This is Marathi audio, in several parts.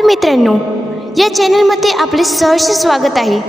नमस्कार मित्रांनो या चॅनलमध्ये आपले सहर्ष स्वागत आहे.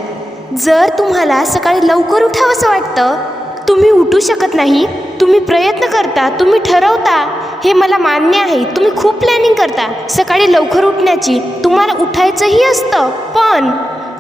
जर तुम्हाला सकाळी लवकर उठावंसं वाटतं तुम्ही उठू शकत नाही तुम्ही प्रयत्न करता तुम्ही ठरवता हे मला मान्य आहे तुम्ही खूप प्लॅनिंग करता. सकाळी लवकर उठण्याची तुम्हाला उठायचंही असतं पण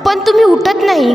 पण तुम्ही उठत नाही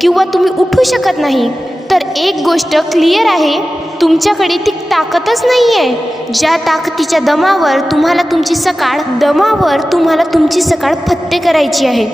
किंवा तुम्ही उठू शकत नाही. तर एक गोष्ट क्लिअर आहे तुमच्याकडे ती ताकदच नाही आहे ज्या ताकदीच्या दमावर तुम्हाला तुमची सकाळ दमावर तुम्हाला तुमची सकाळ फत्ते करायची आहे.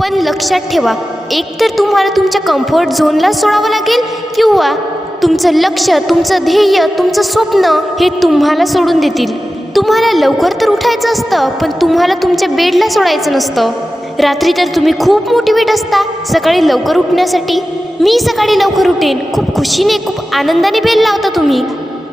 पण लक्षात ठेवा एकतर तुम्हाला तुमच्या कम्फर्ट झोनला सोडावं लागेल किंवा तुमचं लक्ष तुमचं ध्येय तुमचं स्वप्न हे तुम्हाला सोडून देतील. तुम्हाला लवकर तर उठायचं असतं पण तुम्हाला तुमच्या बेडला सोडायचं नसतं. रात्री तर तुम्ही खूप मोटिवेट असता सकाळी लवकर उठण्यासाठी. मी सकाळी लवकर उठेन. खूप खुशीने खूप आनंदाने बेल लावता तुम्ही.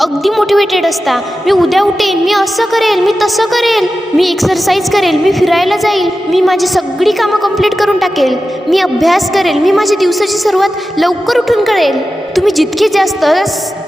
अगदी मोटिवेटेड असता. मी उद्या उठेन मी असं करेल मी तसं करेल. मी एक्सरसाइज करेल मी फिरायला जाईल. मी माझी सगळी कामं कंप्लीट करून टाकेल. मी अभ्यास करेल मी माझ्या दिवसाची सुरुवात लवकर उठून करेल. तुम्ही जितके जास्त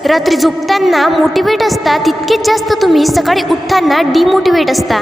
रात्री झोपताना मोटिवेट असता तितकेच जास्त तुम्ही सकाळी उठताना डिमोटिवेट असता.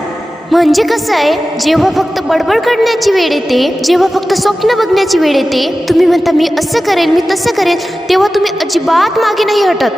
म्हणजे कसं आहे जेव्हा फक्त बडबड करण्याची वेळ येते जेव्हा फक्त स्वप्न बघण्याची वेळ येते तुम्ही म्हणता मी असं करेल मी तसं करेल तेव्हा तुम्ही अजिबात मागे नाही हटत.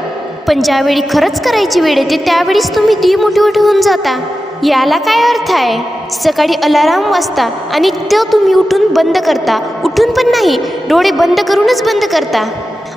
पण ज्यावेळी खरंच करायची वेळ येते त्यावेळीच तुम्ही डिमोटिवेट होऊन जाता. याला काय अर्थ आहे? सकाळी अलाराम वाजता आणि तो तुम्ही उठून बंद करता. उठून पण नाही डोळे बंद करूनच बंद करता.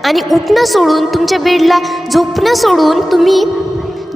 आणि उठणं सोडून तुमच्या बेडला झोपणं सोडून तुम्ही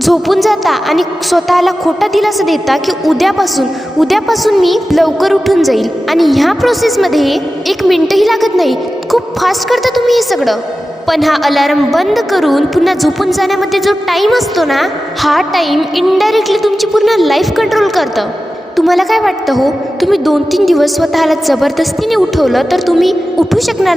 झोपून जाता आणि स्वतःला खोटा दिलासा देता की उद्यापासून उद्यापासून मी लवकर उठून जाईल. आणि ह्या प्रोसेसमध्ये एक मिनटंही लागत नाही. खूप फास्ट करता तुम्ही हे सगळं. पण हा अलार्म बंद करून पुन्हा झोपून जाण्यामध्ये जो टाईम असतो ना हा टाईम इनडायरेक्टली तुमची पूर्ण लाईफ कंट्रोल करतं. तुम्हाला काय वाटतं हो? तुम्ही दोन तीन दिवस स्वतःला जबरदस्तीने उठवलं तर तुम्ही उठू शकणार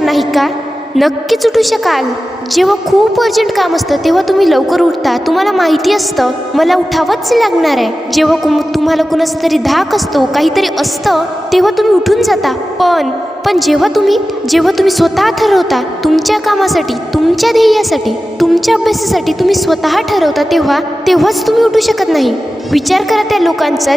नाही का? नक्कीच उठू शकाल. जेव्हा खूप अर्जंट काम असतं तेव्हा तुम्ही लवकर उठता. तुम्हाला माहिती असतं मला उठावंच लागणार आहे. जेव्हा कुम तुम्हाला कुणाचा तरी धाक असतो काहीतरी असतं तेव्हा तुम्ही उठून जाता. पण पण जेव्हा तुम्ही जेव्हा तुम्ही स्वतः ठरवता तुमच्या कामासाठी तुमच्या ध्येयासाठी तुमच्या अभ्यासासाठी तुम्ही स्वतः ठरवता तेव्हा तेव्हाच तुम्ही उठू शकत नाही. विचार करा त्या लोकांचा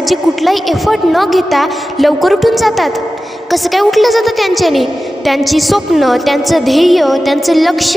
जे कुठलाही एफर्ट न घेता लवकर उठून जातात. कसं काय उठलं जातं त्यांच्याने? त्यांची स्वप्न त्यांचं ध्येय त्यांचं लक्ष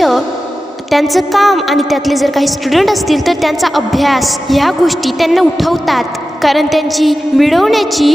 त्यांचं काम आणि त्यातले जर काही स्टुडंट असतील तर त्यांचा अभ्यास ह्या गोष्टी त्यांना उठवतात. कारण त्यांची मिळवण्याची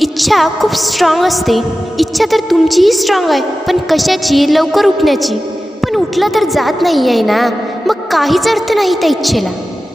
इच्छा खूप स्ट्रॉंग असते. इच्छा तर तुमचीही स्ट्रॉंग आहे पण कशाची? लवकर उठण्याची. पण उठलं तर जात नाही आहे ना. मग काहीच अर्थ नाही त्या इच्छेला.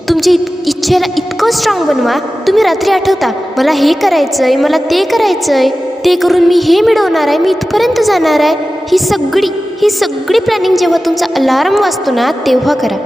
तुमच्या इत इच्छेला इतकं स्ट्रॉंग बनवा. तुम्ही रात्री आठवता मला हे करायचं आहे मला ते करायचं आहे ते करून मी हे मिळवणार आहे मी इथपर्यंत जाणार आहे. ही सगळी ही सगळी प्लॅनिंग जेव्हा तुमचा अलार्म वाजतो ना तेव्हा करा.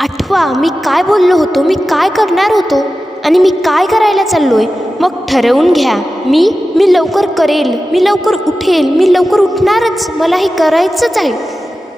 आठवा मी काय बोललो होतो मी काय करणार होतो आणि मी काय करायला चाललो आहे मग ठरवून घ्या. मी मी लवकर करेल मी लवकर उठेल मी लवकर उठणारच मला हे करायचंच आहे.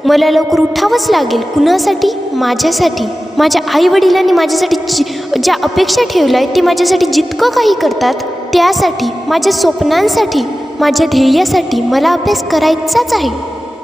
मला लवकर उठावंच लागेल कुणासाठी? माझ्यासाठी. माझ्या आईवडिलांनी माझ्यासाठी जी ज्या अपेक्षा ठेवल्या आहेत ते माझ्यासाठी जितकं काही करतात त्यासाठी माझ्या स्वप्नांसाठी माझ्या ध्येयासाठी मला अभ्यास करायचाच आहे.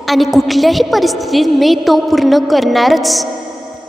आणि कुठल्याही परिस्थितीत मी तो पूर्ण करणारच.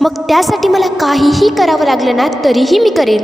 मग त्यासाठी मला काहीही करावं लागलं ना तरीही मी करेल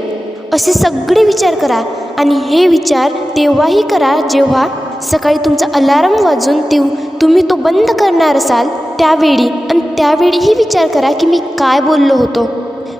असे सगळे विचार करा आणि हे विचार तेव्हाही करा जेव्हा सकाळी तुमचा अलार्म वाजून तेव तुम्ही तो बंद करणार असाल त्यावेळी. आणि त्यावेळीही विचार करा की मी काय बोललो होतो.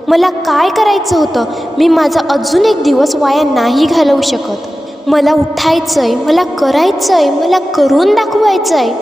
मला काय करायचं होतं? मी माझा अजून एक दिवस वाया नाही घालवू शकत. मला उठायचं आहे मला करायचं आहे मला करून दाखवायचं आहे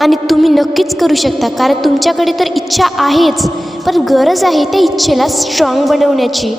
आणि तुम्ही नक्कीच करू शकता कारण तुमच्याकडे तर इच्छा आहेच. पण गरज आहे त्या इच्छेला स्ट्रॉंग बनवण्याची.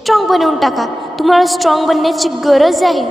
स्ट्रॉंग बनवून टाका. तुम्हाला स्ट्रॉंग बनण्याची गरज आहे.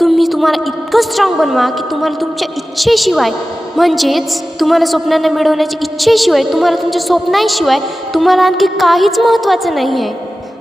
तुम्ही तुम्हाला इतकं स्ट्रॉंग बनवा की तुम्हाला तुमच्या इच्छेशिवाय म्हणजेच तुम्हाला स्वप्नांना मिळवण्याच्या इच्छेशिवाय तुम्हाला तुमच्या स्वप्नांशिवाय तुम्हाला आणखी काहीच महत्त्वाचं नाही आहे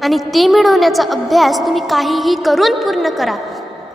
आणि ते मिळवण्याचा अभ्यास तुम्ही काहीही करून पूर्ण करा.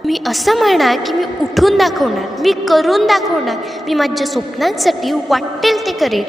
मी असं म्हणणार की मी उठून दाखवणार मी करून दाखवणार मी माझ्या स्वप्नांसाठी वाटेल ते करेल.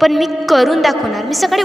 पण मी करून दाखवणार मी सकाळी